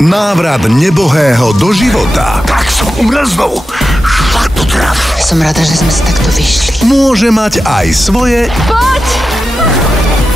Návrat nebohého do života Tak som umrel znovu. Šlatotrav. Som rada, že sme sa takto vyšli. môže mať aj svoje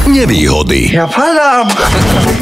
nevýhody. Ja padám.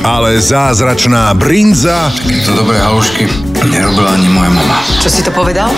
Ale zázračná brinza To dobré halušky nerobila ani moja mama. Čo si to povedal?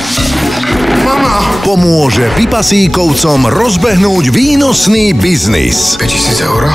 pomôže pipasíkovcom rozbehnúť výnosný biznis. 5000 eur?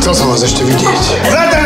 Chcel som vás ešte vidieť. Zatancujeme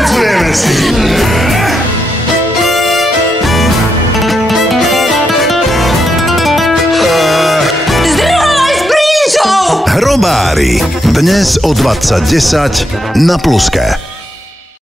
Hrobári. Dnes o 20.10 na Pluske.